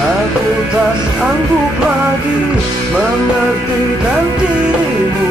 Aku tak sanggup lagi mengertikan dirimu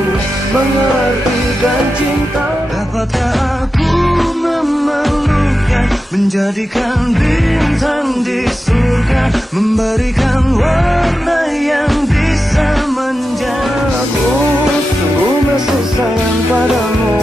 Mengertikan cinta. Dapatkah aku memerlukan Menjadikan bintang di surga Memberikan warna yang bisa menjadi Aku sungguh masih sayang padamu.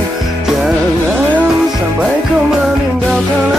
Jangan sampai kau meninggalkan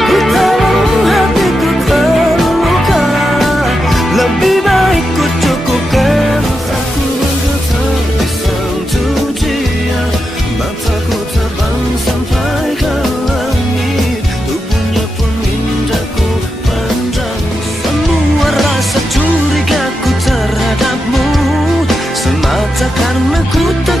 Sacarme justo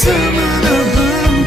bisa menahan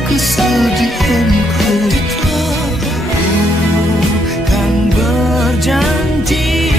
berjanji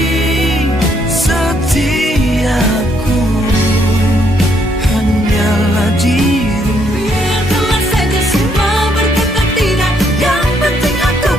hanyalah dirimu Biarkanlah saja semua berkata tidak. Yang penting aku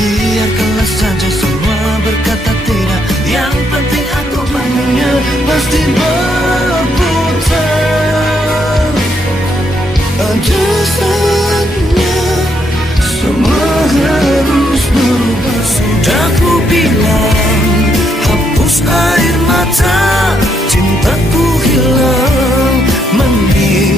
Biarkanlah saja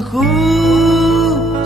aku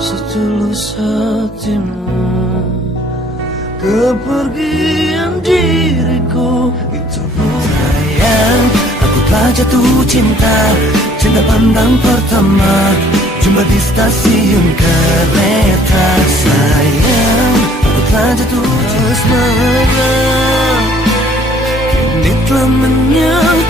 setulus hatimu. Kepergian diriku itu sayang Aku telah jatuh cinta Cinta pandang pertama. Jumpa di stasiun kereta Sayang. Aku telah jatuh asmara Kini telah menyakitkanku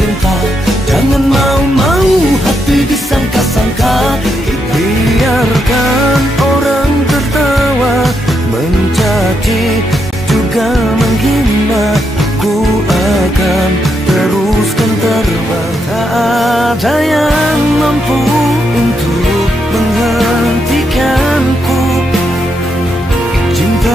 cinta. Jangan mau-mau hati disangka-sangka. Biarkan orang tertawa Mencaci juga menghina. Ku akan teruskan terbang Tak ada yang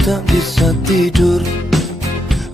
tak bisa tidur.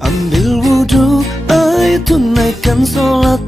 Ambil wudhu, ayo tunaikan sholat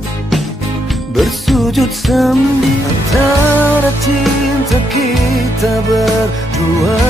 Bersujud sembih antara cinta kita berdua.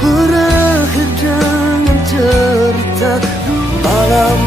Berakhir dengan cerita. Malam-malam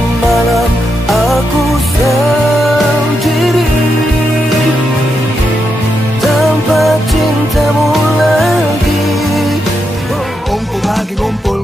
lagi ngumpul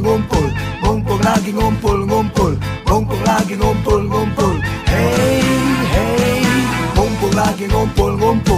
ngumpul lagi ngumpul ngumpul Ngumpul lagi ngumpul ngumpul Hey hey. Ngumpul lagi ngumpul ngumpul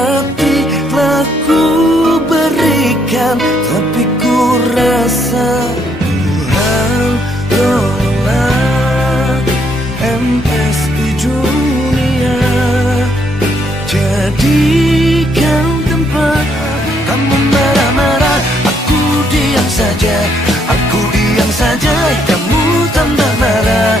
saja kamu tambah marah.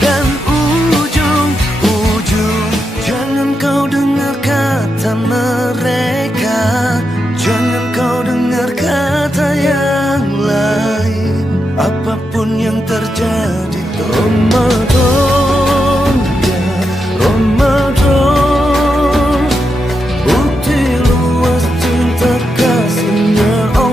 Dan ujung-ujung Jangan kau dengar kata mereka. Jangan kau dengar kata yang lain. Apa pun yang terjadi Tomatoh